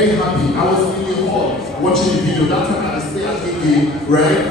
very happy. I was in the hall watching the video. That time I was stay at the right?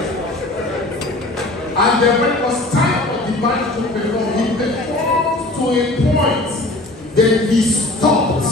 And then when it was time for D'banj to perform, he performed to a point. Then he stopped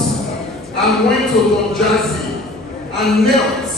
and went to Don Jazzy and knelt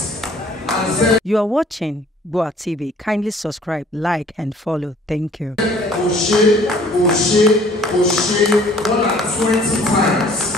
and said, You are watching Gboah TV. Kindly subscribe, like, and follow. Thank you. Oshey, Oshey, Oshey, more than 20 times.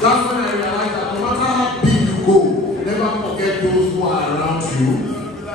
That's when I realized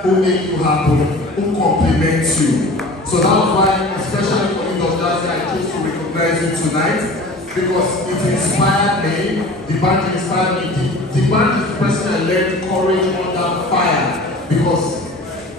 who make you happy, who compliment you. So that's why, especially for you, Dr. I chose to recognize you tonight because it inspired me. The band inspired me. The, the band is the person I learned courage under fire because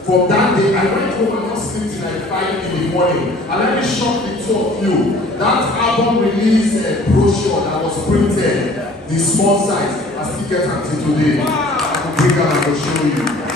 from that day, I went home and not sleep till like 5 in the morning. And let me shock the two of you. That album release uh, brochure that was printed, the small size, I still get until today. I can bring out and show you.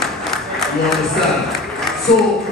You understand? So,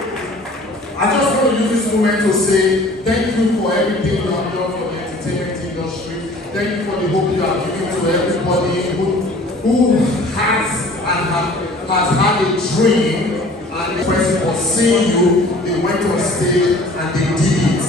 I just want to use this moment to say thank you for everything you have done for the entertainment industry. Thank you for the hope you have given to everybody who, who has and have, has had a dream and person was seeing you, they went on stage and they did it.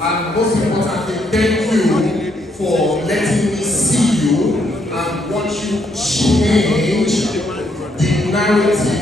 And most importantly, thank you for letting me see you and watch you change the narrative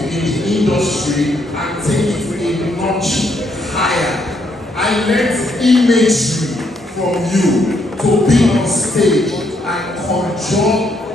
industry and take it a notch higher. I learned imagery from you to be on stage and conjure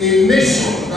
a nation